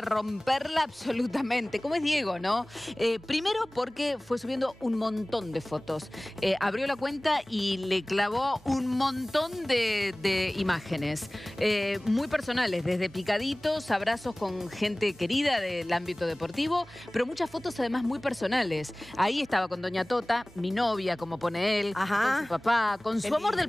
romperla absolutamente, como es Diego, ¿no? Eh, primero porque fue subiendo un montón de fotos. Eh, abrió la cuenta y le clavó un montón de, de imágenes, eh, muy personales, desde picaditos, abrazos con gente querida del ámbito deportivo, pero muchas fotos además muy personales. Ahí estaba con Doña Tota, mi novia, como pone él, Ajá. con su papá, con Qué su amor del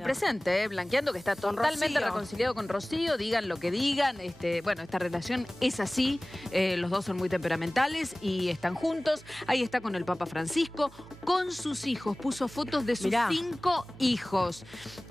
presente, eh, blanqueando que está totalmente Rocío. reconciliado con Rocío, digan lo que digan, este, bueno, esta relación es así, eh, los dos son muy temperamentales y están juntos, ahí está con el Papa Francisco, con sus hijos, puso fotos de sus Mirá. cinco hijos.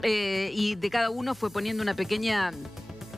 Eh, y de cada uno fue poniendo una pequeña...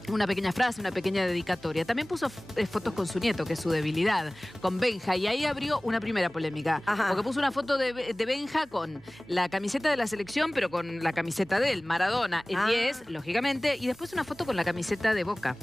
Una pequeña frase, una pequeña dedicatoria. También puso eh, fotos con su nieto, que es su debilidad, con Benja. Y ahí abrió una primera polémica. Ajá. Porque puso una foto de, de Benja con la camiseta de la selección, pero con la camiseta de él, Maradona, el Ah. 10, lógicamente. Y después una foto con la camiseta de Boca.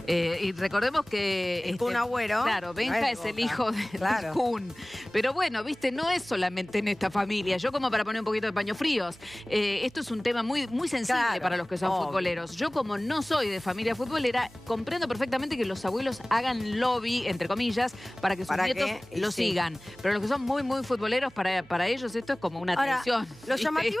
Eh, y recordemos que... El Kun Agüero. Claro, Benja No es, es el hijo de, Claro. Kun. Pero bueno, viste, no es solamente en esta familia. Yo como para poner un poquito de paños fríos. eh, esto es un tema muy, muy sensible Claro, para los que son obvio. futboleros. Yo como no soy de familia futbolera, comprendo perfectamente que los abuelos hagan lobby, entre comillas, para que sus Para nietos lo sí. sigan. Pero los que son muy, muy futboleros, para, para ellos esto es como una Ahora, traición. lo llamativo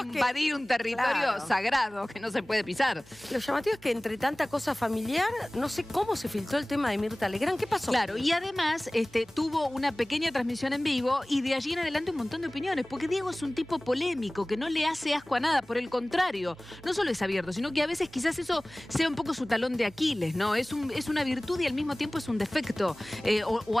Es es que- invadir un territorio Claro. sagrado que no se puede pisar. Lo llamativo es que entre tanta cosa familiar, no sé cómo se filtró el tema de Mirta Legrand. ¿Qué pasó? Claro, y además este, tuvo una pequeña transmisión en vivo y de allí en adelante un montón de opiniones, porque Diego es un tipo polémico, que no le hace asco a nada, por el contrario, no solo es abierto, sino que a veces quizás eso sea un poco su talón de Aquiles, ¿no? Es, un, es una virtud y al mismo tiempo es un defecto, eh, o, o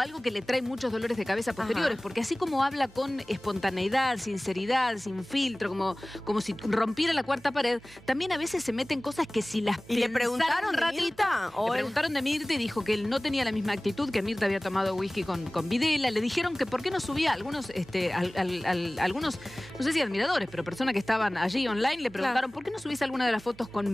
algo que le trae muchos dolores de cabeza posteriores, Ajá. porque así como habla con espontaneidad, sinceridad, sin filtro, como, como si rompiera la cuarta pared, también a veces se meten cosas que si las ¿Y le preguntaron de Mirta? ¿O le preguntaron de Mirta y dijo que él no tenía la misma actitud, que Mirta había tomado whisky con, con Videla. Le dijeron que por qué no subía algunos, este, al- al- al- algunos, no sé si admiradores, pero personas que estaban allí online le preguntaron por qué no subís alguna de las fotos con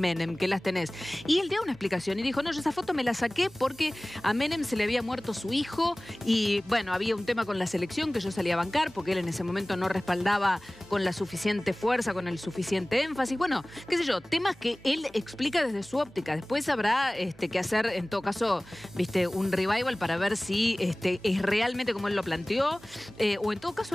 Menem, que las tenés. Y él dio una explicación y dijo, no, yo esa foto me la saqué porque a Menem se le había muerto su hijo y bueno, había un tema con la selección que yo salía a bancar porque él en ese momento no respaldaba con la suficiente fuerza, con el suficiente énfasis. Bueno, qué sé yo, temas que él explica desde su óptica. Después habrá este, que hacer, en todo caso, viste, un revival para ver si este, es realmente como él lo planteó, eh, o en todo caso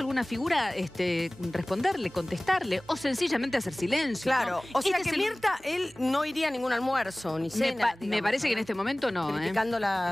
alguna figura este, responderle, contestarle, o sencillamente hacer silencio. Claro, ¿no? o sea Este que el- Mirta, él no iría a ningún almuerzo, ni cena. Pa- me parece que en este momento no. ¿eh?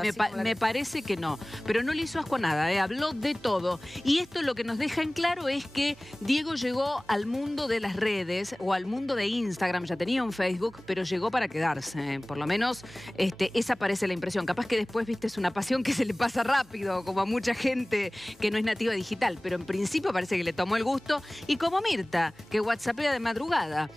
Me, pa- la parece que no. Pero no le hizo asco a nada, ¿eh? habló de todo. Y esto lo que nos deja en claro es que Diego llegó al mundo de las redes o al mundo de Instagram. Ya tenía un Facebook, pero llegó para quedarse. ¿eh? Por lo menos este, esa parece la impresión. Capaz que después, viste, es una pasión que se le pasa rápido, como a mucha gente que no es nativa digital. Pero en principio parece que le tomó el gusto. Y como Mirta, que whatsappea de madrugada.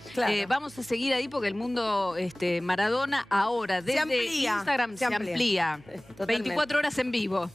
Claro. Vamos a seguir ahí porque el mundo este, Maradona ahora desde amplía, Instagram se amplía. amplía. Totalmente. 24 horas en vivo.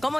¿Cómo